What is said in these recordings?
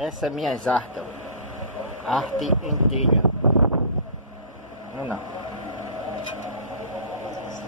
Essa é minhas artes. Arte inteira. Não, não.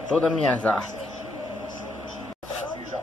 Todas minhas artes.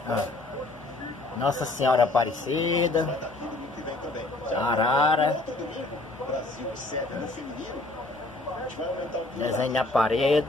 Ah. Nossa Senhora Aparecida. Arara. Desenho na parede.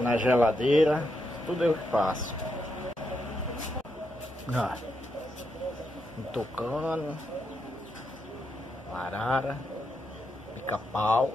Na geladeira. Tudo eu faço. Ah. Um tocando. Arara. Pica-pau.